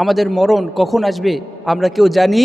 আমাদের মরণ কখন আসবে, আমরা কেউ জানি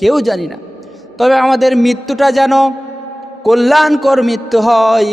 কেউ জানি না। তবে আমাদের মৃত্যুটা যেন কল্যাণকর মৃত্যু হয়,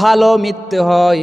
ভালো মৃত্যু হয়,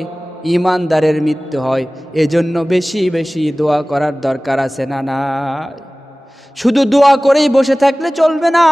ইমানদারের মৃত্যু হয়, এজন্য বেশি বেশি দোয়া করার দরকার আছে না না শুধু দোয়া করেই বসে থাকলে চলবে না।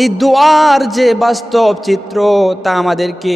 এই দোয়ার যে বাস্তব চিত্র, তা আমাদেরকে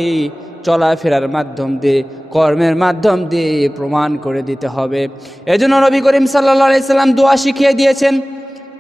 চলাফেরার মাধ্যম দিয়ে কর্মের মাধ্যম দিয়ে প্রমাণ করে দিতে হবে এজন্য নবী করিম সাল্লা সাল্লাম দোয়া শিখিয়ে দিয়েছেন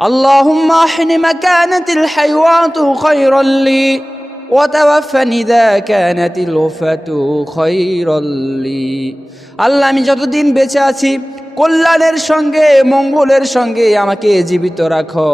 اللهم احن مكانة الحيوات خيرا لي وتوفني إذا كانت الوفاة خيرا لي আল্লাহ আমি যতদিন বেঁচে আছি কল্যাণের সঙ্গে মঙ্গলের সঙ্গে আমাকে জীবিত রাখো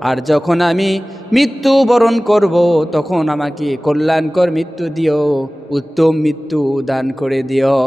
আর যখন আমি মৃত্যু বরণ করব, তখন আমাকে কল্যাণকর মৃত্যু দিও, উত্তম মৃত্যু দান করে দিও।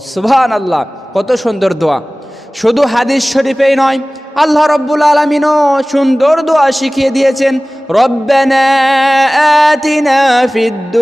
সুবহান আল্লাহ কত সুন্দর দোয়া। শুধু হাদিস শরীফেই নয়, আল্লাহ রব্বুল আলমিনও সুন্দর দোয়া শিখিয়ে দিয়েছেন, রব্বানা আতিনা ফিদ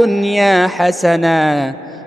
হাসানা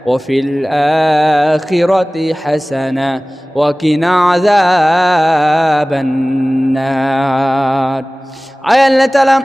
وفي الآخرة حسنة وقنا عذاب النار আয় আল্লাহ তাআলা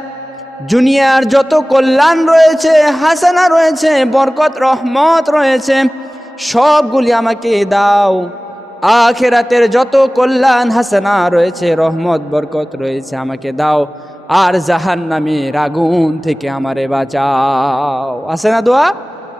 দুনিয়ার যত কল্যাণ রয়েছে হাসানা রয়েছে বরকত রহমত রয়েছে সবগুলি আমাকে দাও আখেরাতের যত কল্যাণ হাসানা রয়েছে রহমত বরকত রয়েছে আমাকে দাও আর জাহান নামের আগুন থেকে আমারে বাঁচাও আছে না দোয়া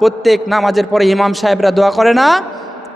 প্রত্যেক নামাজের পরে ইমাম সাহেবরা দোয়া করে না?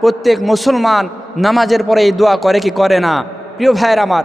প্রত্যেক মুসলমান নামাজের পরে এই দোয়া করে কি করে না? প্রিয় ভাইয়ের আমার,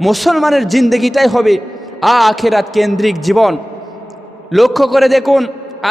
মুসলমানের জিন্দগিটাই হবে আ আখেরাত কেন্দ্রিক জীবন। লক্ষ্য করে দেখুন,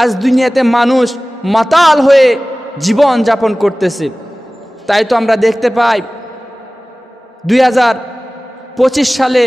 আজ দুনিয়াতে মানুষ মাতাল হয়ে জীবন যাপন করতেছে। তাই তো আমরা দেখতে পাই, দুই হাজার পঁচিশ সালে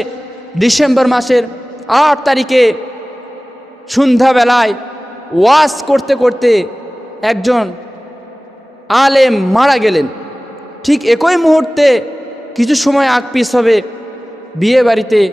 ডিসেম্বর মাসের আট তারিখে সন্ধ্যাবেলায় ওয়াশ করতে করতে একজন আলেম মারা গেলেন। ঠিক একই মুহূর্তে কিছু সময় আকপিস হবে বিয়ে বাড়িতে।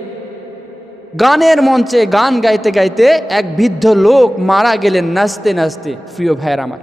গানের মঞ্চে গান গাইতে গাইতে এক বৃদ্ধ লোক মারা গেলেন নাচতে নাচতে, প্রিয় ভাইয়ের আমার।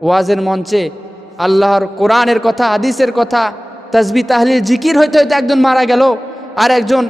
ওয়াজের মঞ্চে আল্লাহর কোরআনের কথা, হাদিসের কথা তাজবি তাহলিল, জিকির হইতে হইতে একজন মারা গেল আর একজন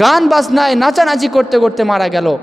গান বাজনায় নাচানাচি করতে করতে মারা গেল।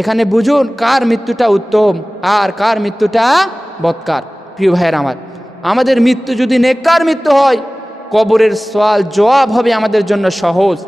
এখানে বুঝুন, কার মৃত্যুটা উত্তম আর কার মৃত্যুটা বৎকার? প্রিয় ভাইয়ের আমার, আমাদের মৃত্যু যদি নেককার মৃত্যু হয়, কবরের সোয়াল জবাব হবে আমাদের জন্য সহজ।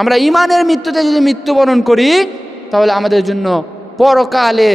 আমরা ইমানের মৃত্যুতে যদি মৃত্যুবরণ করি, তাহলে আমাদের জন্য পরকালে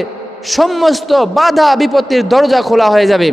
সমস্ত বাধা বিপত্তির দরজা খোলা হয়ে যাবে।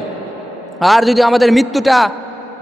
আর যদি আমাদের মৃত্যুটা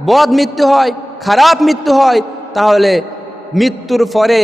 বদ মৃত্যু হয়, খারাপ মৃত্যু হয়, তাহলে মৃত্যুর পরে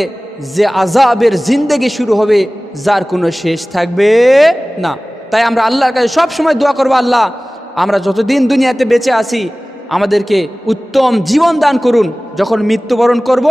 যে আজাবের জিন্দেগি শুরু হবে যার কোনো শেষ থাকবে না। তাই আমরা আল্লাহর কাছে সব সময় দোয়া করব, আল্লাহ, আমরা যতদিন দুনিয়াতে বেঁচে আছি, আমাদেরকে উত্তম জীবন দান করুন। যখন মৃত্যুবরণ করব,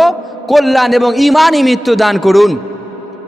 কল্যাণ এবং ইমানই মৃত্যু দান করুন।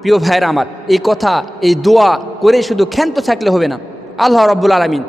প্রিয় ভাইয়ের আমার, এই কথা, এই দোয়া করে শুধু ক্ষান্ত থাকলে হবে না। আল্লাহ রব্বুল আলমিন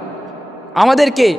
আমাদেরকে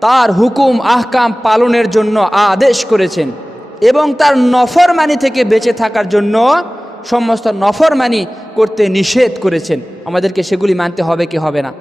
তার হুকুম, আহকাম পালনের জন্য আদেশ করেছেন এবং তার নফরমানি থেকে বেঁচে থাকার জন্য সমস্ত নফরমানি করতে নিষেধ করেছেন। আমাদেরকে সেগুলি মানতে হবে কি হবে না।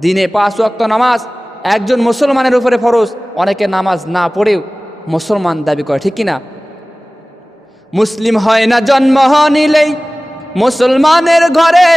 দিনে পাঁচ ওয়াক্ত নামাজ, একজন মুসলমানের উপরে ফরজ, অনেকে নামাজ না পড়েও মুসলমান দাবি করে, ঠিক কিনা মুসলিম হয় না জন্ম নিলেই মুসলমানের ঘরে।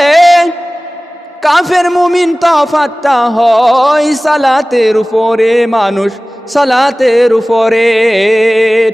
কাফের মুমিন তফাত্তা হয় সালাতের উপরে, মানুষ সালাতের উপরে,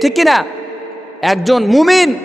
ঠিক কিনা একজন মুমিন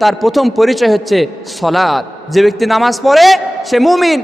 তার প্রথম পরিচয় হচ্ছে সলাদ যে ব্যক্তি নামাজ পড়ে, সে মুমিন।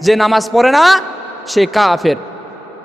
যে নামাজ পড়ে না, সে কাফের।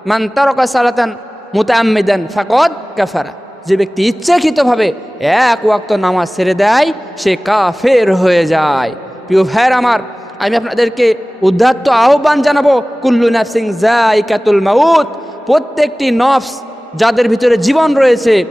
মান তারকা সালাতান মুতাম্মিদান ফাকদ কাফারা। যে ব্যক্তি ইচ্ছাকৃতভাবে এক ওয়াক্ত নামাজ ছেড়ে দেয়, সে কাফের হয়ে যায়। প্রিয় ভাইয়ের আমার, আমি আপনাদেরকে উদ্ধাত্ত আহ্বান জানাব, কুল্লু নাফসিং জাইকাতুল মাউত। প্রত্যেকটি নফস যাদের ভিতরে জীবন রয়েছে,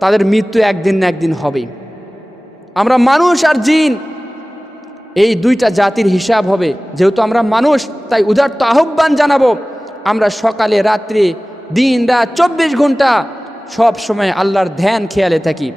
তাদের মৃত্যু একদিন না একদিন হবেই। আমরা মানুষ আর জিন। এই দুইটা জাতির হিসাব হবে। যেহেতু আমরা মানুষ, তাই উদার্ত আহ্বান জানাব, আমরা সকালে, রাত্রে, দিন, রাত, চব্বিশ ঘণ্টা সব সময় আল্লাহর ধ্যান খেয়ালে থাকি।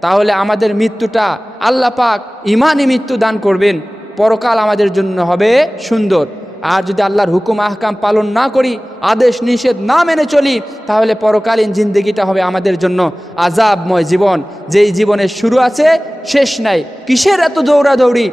তাহলে আমাদের মৃত্যুটা আল্লাহ পাক ইমানই মৃত্যু দান করবেন। পরকাল আমাদের জন্য হবে সুন্দর। আর যদি আল্লাহর হুকুম, আহকাম পালন না করি, আদেশ, নিষেধ না মেনে চলি, তাহলে পরকালীন জিন্দগিটা হবে আমাদের জন্য আজাবময় জীবন। যেই জীবনের শুরু আছে, শেষ নাই। কিসের এত দৌড়াদৌড়ি?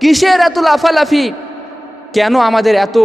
কিসের এত লাফালাফি? কেন আমাদের এত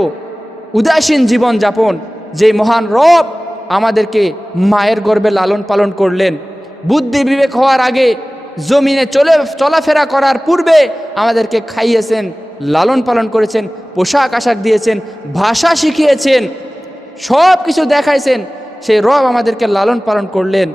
উদাসীন জীবন যাপন যে মহান রব আমাদেরকে মায়ের গর্ভে লালন পালন করলেন। বুদ্ধি বিবেক হওয়ার আগে, জমিনে চলে, চলাফেরা করার পূর্বে আমাদেরকে খাইয়েছেন লালন পালন করেছেন, পোশাক আশাক দিয়েছেন, ভাষা শিখিয়েছেন, সব কিছু দেখাইছেন। সেই রব আমাদেরকে লালন পালন করলেন।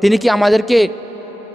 তিনি কি আমাদেরকে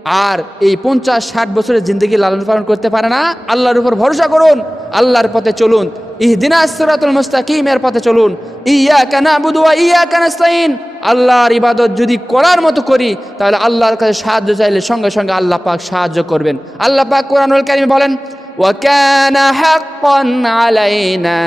আর এই পঞ্চাশ, ষাট বছরের জিন্দগি লালন পালন করতে পারে না? আল্লাহর উপর ভরসা করুন, আল্লাহর পথে চলুন। ইহদিনা সিরাতুল মুস্তাকিমের পথে চলুন। ইয়া কানা বুদুয়া ইয়া কানাস্তাইন আল্লাহর ইবাদত যদি করার মতো করি, তাহলে আল্লাহর কাছে সাহায্য চাইলে সঙ্গে সঙ্গে আল্লাহ পাক সাহায্য করবেন। আল্লাহ পাক কোরআনুল কারিমে বলেন ওয়াকান হাক্কান আলাইনা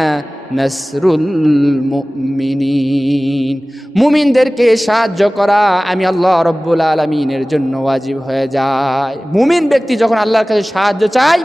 নাসরুল মুমিনিন মুমিনদেরকে সাহায্য করা আমি আল্লাহ রব্বুল আলমিনের জন্য ওয়াজিব হয়ে যায়। মুমিন ব্যক্তি যখন আল্লাহর কাছে সাহায্য চায়,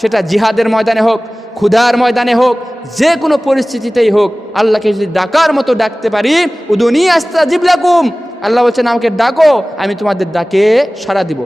সেটা জিহাদের ময়দানে হোক, ক্ষুধার ময়দানে হোক, যে কোনো পরিস্থিতিতেই হোক, আল্লাহকে যদি ডাকার মতো ডাকতে পারি উদুনি আস্তা জিবলাকুম আল্লাহ বলছেন, আমাকে ডাকো, আমি তোমাদের ডাকে সাড়া দিব।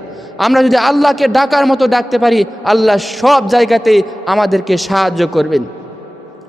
আমরা যদি আল্লাহকে ডাকার মতো ডাকতে পারি, আল্লাহ সব জায়গাতে আমাদেরকে সাহায্য করবেন।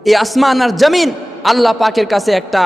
এই আসমান আর জমিন আল্লাহ পাকের কাছে একটা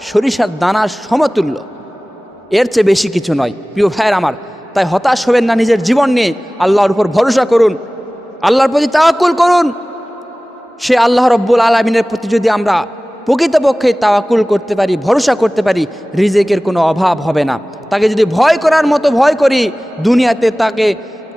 সরিষার দানার সমতুল্য। এর চেয়ে বেশি কিছু নয়। প্রিয় ভাইয়ের আমার, তাই হতাশ হবেন না, নিজের জীবন নিয়ে আল্লাহর উপর ভরসা করুন। আল্লাহর প্রতি তাওয়াক্কুল করুন। সে আল্লাহ রব্বুল আলমিনের প্রতি যদি আমরা প্রকৃতপক্ষে তাওয়াক্কুল করতে পারি, ভরসা করতে পারি, রিজেকের কোনো অভাব হবে না। তাকে যদি ভয় করার মতো ভয় করি, দুনিয়াতে তাকে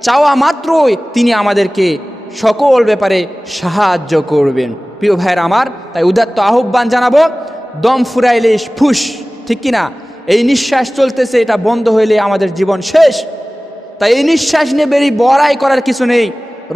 চাওয়া মাত্রই তিনি আমাদেরকে সকল ব্যাপারে সাহায্য করবেন। প্রিয় ভাইয়ের আমার, তাই উদাত্ত আহ্বান জানাব, দম ফুরাইলে ফুস, ঠিক কিনা এই নিঃশ্বাস চলতেছে, এটা বন্ধ হইলে আমাদের জীবন শেষ। তাই এই নিঃশ্বাস নিয়ে বেরিয়ে বড়াই করার কিছু নেই,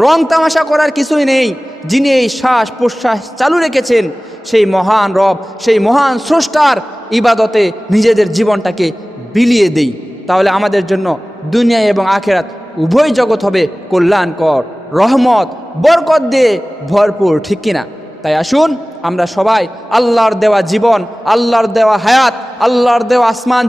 রং তামাশা করার কিছুই নেই, যিনি এই শ্বাস প্রশ্বাস চালু রেখেছেন সেই মহান রব, সেই মহান স্রষ্টার ইবাদতে নিজেদের জীবনটাকে বিলিয়ে দেই। তাহলে আমাদের জন্য দুনিয়া এবং আখেরাত উভয় জগৎ হবে কল্যাণকর, রহমত, বরকত দিয়ে ভরপুর, ঠিক কিনা? তাই আসুন আমরা সবাই আল্লাহর দেওয়া জীবন, আল্লাহর দেওয়া হায়াত, আল্লাহর দেওয়া আসমান,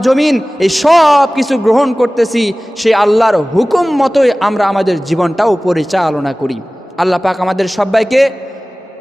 জমিন, এই সব কিছু গ্রহণ করতেছি, সেই আল্লাহর হুকুম মতোই আমরা আমাদের জীবনটাও পরিচালনা করি। আল্লাহ পাক আমাদের সবাইকে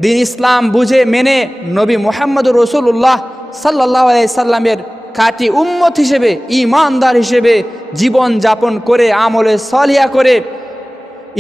দিন ইসলাম বুঝে মেনে নবী মোহাম্মদ রসুল্লাহ সাল্লাহ সাল্লামের খাঁটি উম্মত হিসেবে ইমানদার হিসেবে জীবন যাপন করে, আমলে সলিয়া করে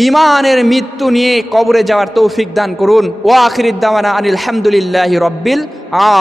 ইমানের মৃত্যু নিয়ে কবরে যাওয়ার তৌফিক দান করুন। ও আখির আনিল হামদুলিল্লাহ রব্বিল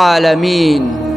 আলমিন।